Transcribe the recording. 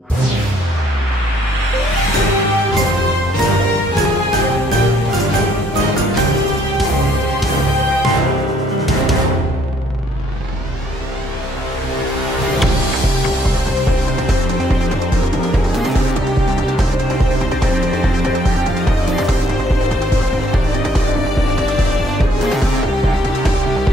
you